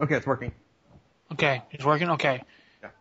Okay, it's working. Okay, it's working. Okay.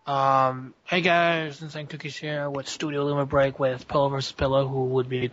Um, hey guys, Insane Cookies here with Studio Limit Break with Pillow versus Pillow, who would be,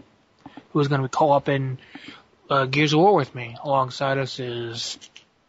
who is going to be co-oping uh, Gears of War with me. Alongside us is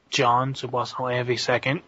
John, so Boston away second.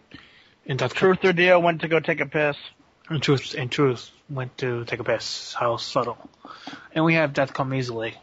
And that's Truth or deal went to go take a piss. And truth, and truth went to take a piss. How subtle. And we have Death Come Easily.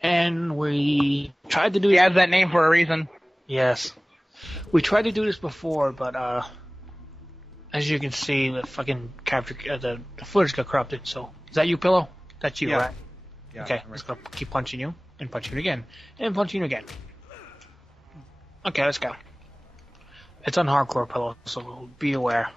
And we tried to do. He has that name for a reason. Yes. We tried to do this before, but uh, as you can see, the fucking capture uh, the, the footage got corrupted. So is that you, Pillow? That's you, Yeah. right? Yeah, okay, I'm let's right. go keep punching you and punching you again and punching you again. Okay, let's go. It's on hardcore, Pillow, so be aware.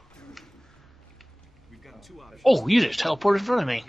We've got two options. Oh, you just teleported in front of me.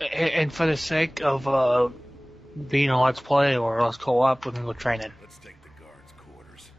And for the sake of uh, being a let's play or let's co-op, we're gonna go training. Let's take the guard's quarters.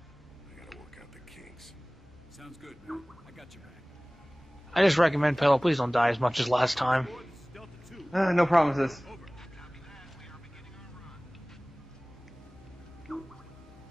I gotta work out the kinks. Sounds good, man. I got your back. I just recommend Pillow, please don't die as much as last time. Delta 2. Uh, no promises.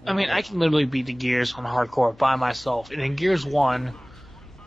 I mean, I can literally beat the Gears on hardcore by myself. And in Gears 1,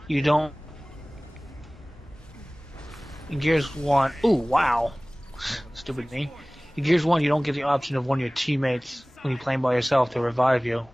you don't. In Gears 1. Ooh, wow. Stupid me. In Gears 1, you don't get the option of one of your teammates when you're playing by yourself to revive you.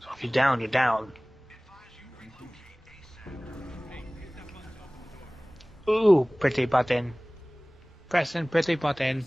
So if you're down, you're down. Ooh, pretty button. Pressing pretty button.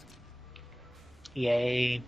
Yay.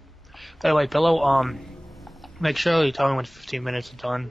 By the way, Pillow, um, make sure you tell me when 15 minutes are done.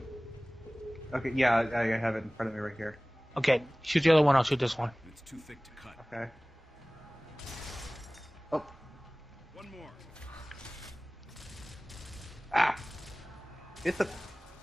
Okay, yeah, I, I have it in front of me right here. Okay, shoot the other one, I'll shoot this one. It's too thick to cut. Okay. Oh, One more. ah! It's a.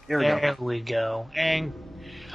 There we There go. we go. And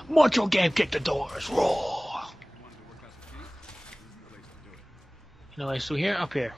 Macho Game kick the doors. Roar! Wanted to work out some kinks? This is the place to do it. You know, so here, up here.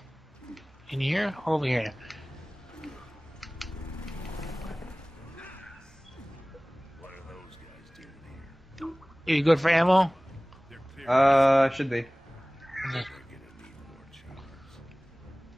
In here, or over here. You good for ammo? Uh, should be. We're gonna need more choppers.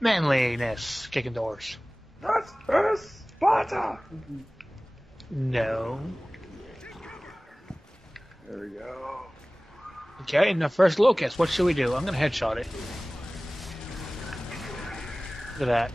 Manliness, kicking doors. That's us, Sparta! No. There we go. Okay, and the first locust, what should we do? I'm gonna headshot it. Look at that.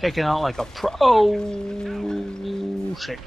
Taking out like a pro. Oh. Shit.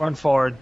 Run. Run forward.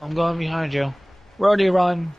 I'm going behind you. Roadie, run.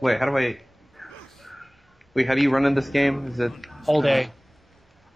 Wait, how do I? Wait, how do you run in this game? Is it? All day.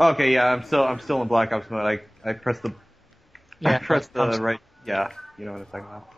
Oh, okay, yeah, I'm still I'm still in Black Ops mode. I I press the I Yeah, press the I'm- right. Yeah, you know what I'm talking about.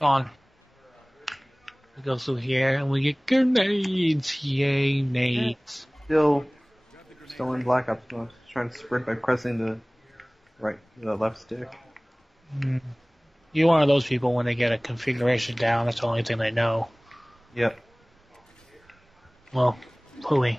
on. We go through here and we get grenades. Yay, nades. Still, still in Black Ops mode. Trying to sprint by pressing the right, the left stick. Mm. You're one of those people when they get a configuration down, that's the only thing they know. Yep. Well, Pooey.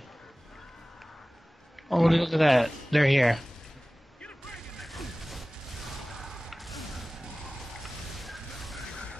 Oh, look at that. They're here.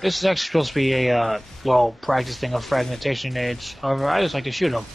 This is actually supposed to be a, uh, well, practicing of fragmentation nades. However, I just like to shoot them.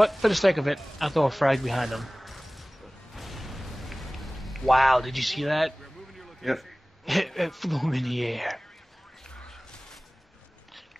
But for the sake of it, I'll throw a frag behind them. Wow, did you see that? Yep. It, it flew him in the air.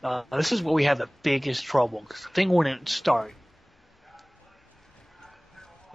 Uh, this is where we have the biggest trouble because the thing wouldn't start.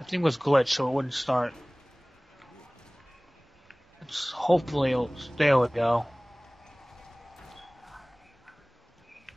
The thing was glitched, so it wouldn't start. It's hopefully, it'll, there we go.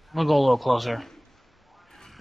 I'm gonna go a little closer.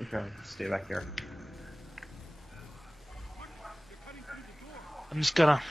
Okay, stay back here. I'm just gonna.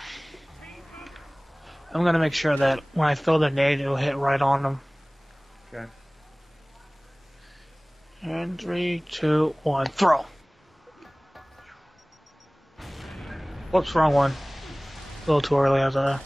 I'm gonna make sure that when I throw the nade, it'll hit right on them. Okay. And three, two, one, throw. Whoops, wrong one. A little too early, I was uh.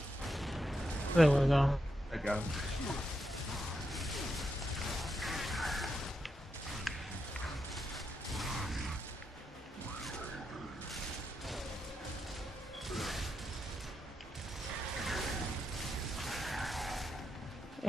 There we go. There you go.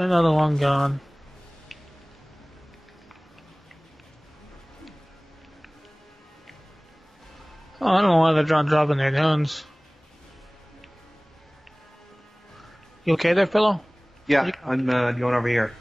Another one gone. Oh, I don't know why they're dro- dropping their guns. You okay there, Philo? Yeah, I'm uh, going over here.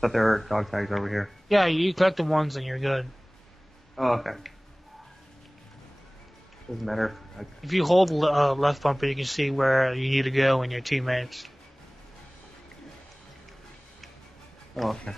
But there are dog tags over here. Yeah, you collect the ones and you're good. Oh, okay. Doesn't matter. If you hold uh, left bumper, you can see where you need to go and your teammates. Oh, okay.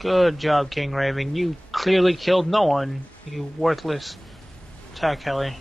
Good job, King Raven. You clearly killed no one, you worthless attack heli.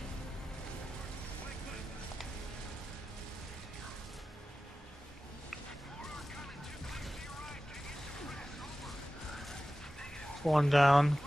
One down.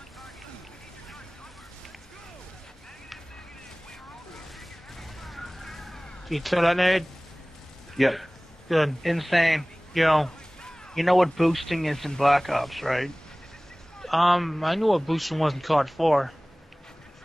Did you throw that nade? Yep. Good. Insane. Yo. You know what boosting is in Black Ops, right? Um, I knew what boosting was in COD 4.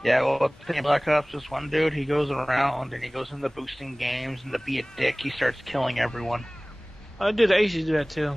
Yeah, well, in Black Ops, this one dude, he goes around and he goes into boosting games, and to be a dick, he starts killing everyone. I did. I used to do that too.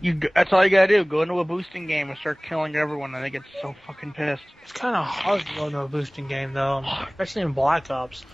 You, that's all you gotta do. Go into a boosting game and start killing everyone, and they get so fucking pissed. It's kind of hard to go into a boosting game though, especially in Black Ops.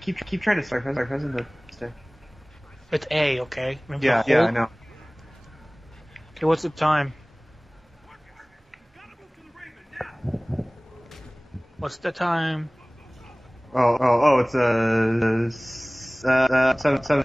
Keep keep trying to start start pressing the stick. It's A, okay? Remember Yeah, yeah, I know. Okay, what's the time? What's the time? Oh, oh, oh, it's a uh, uh seven, seven.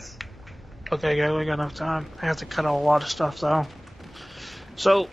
Okay, good. We got enough time. I have to cut out a lot of stuff though. So,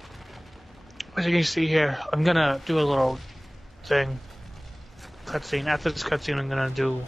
as you can see here, I'm gonna do a little thing, cutscene. After this cutscene, I'm gonna do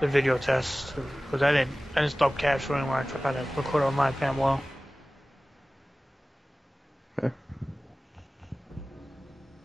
the video test because I didn't, I didn't stop capturing when I tried to record on my Pamela. Okay.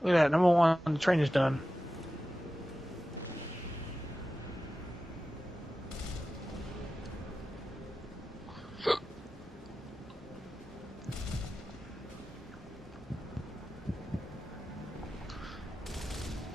Look at that, number one, the train is done.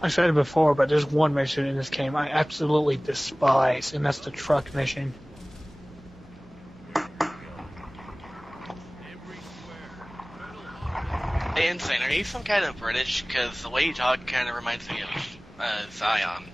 I said it before, but there's one mission in this game I absolutely despise, and that's the truck mission. Hey, Insane, are you some kind of British? Because the way you talk kind of reminds me of uh, Zion.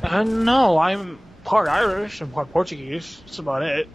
Uh, no, I'm part Irish and part Portuguese. That's about it.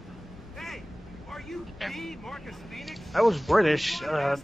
Hey, are you the Marcus Phoenix? I was British. Uh,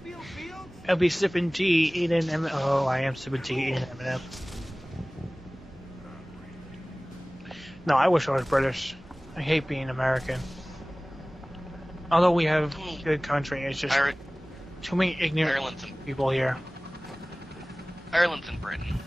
I'll be sipping tea, eating M. Oh, I am sipping tea, eating M&M. No, I wish I was British. I hate being American. Although we have a good country, it's just too many ignorant Ireland's people here. Ireland's in Britain.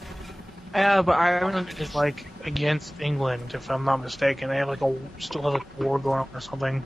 Yeah, but Ireland is like against England, if I'm not mistaken. They have like a still have like a war going on or something.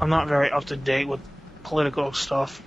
I'm not very up to date with political stuff.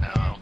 No,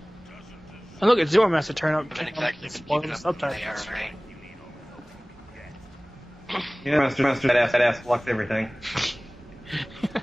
And look at Zero Master turn up, not exactly up subtitles. they are, right? Yeah, Master, Master, that ass, that ass blocks everything.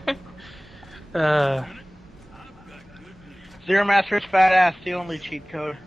uh, Zero Master's fat ass, the only cheat code.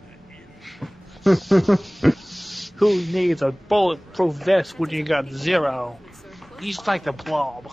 who needs a bulletproof vest when you got Zero? He's like the blob.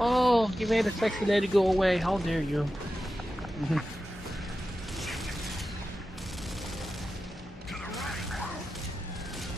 Oh, you made a sexy lady go away. How dare you?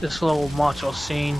this little macho scene.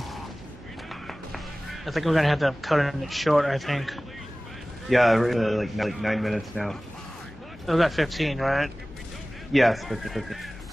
I think we're gonna have to cut it short. I think Yeah, really, like like nine minutes now. we got 15, right? Yes, but, but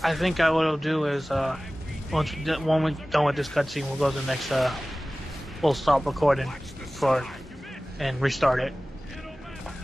I think I, what I'll do is uh, once we, when we're done with this cutscene, we'll go to the next. Uh, we'll stop recording for and restart it.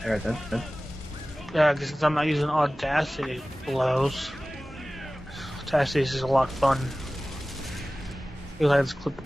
all right then. then. Yeah, because I'm not using Audacity blows. Audacity is just a lot of fun. You like this clip,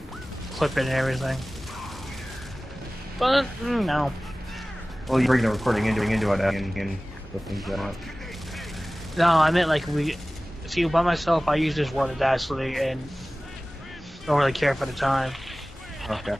clip it and everything. But mm, no, Well, you bring the recording into into it and, and the things that no, I meant like we. See, by myself, I use this word Audacity and don't really care for the time. Okay.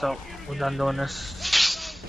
So we're done doing this.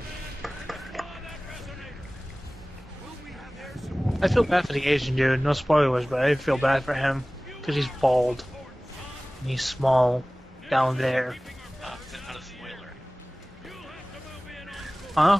I feel bad for the Asian dude. No spoilers, but I feel bad for him because he's bald and he's small down there. Uh, not. Huh?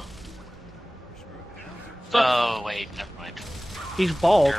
Oh wait, never mind. He's bald.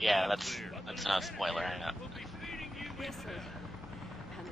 Yeah, that's that's not a spoiler. I know.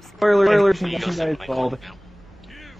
Spoiler, spoilers, He and goes nothing in that is my bald. cloak now.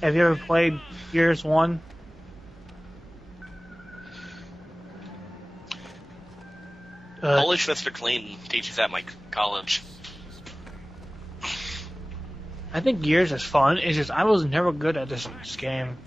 Have you ever played Gears One? Uh, Polish Mr. Clean teaches at my college. I think Gears is fun. It's just I was never good at this, this game.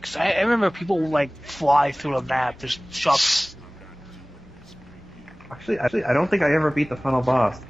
Cause I, I remember people like fly through a map, just shot. Actually, actually, I don't think I ever beat the final boss.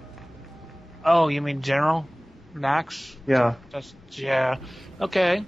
Oh, you mean General Max? Yeah. That's yeah. Okay.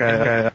Okay. okay.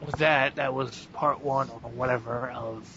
With that, that was part one or whatever of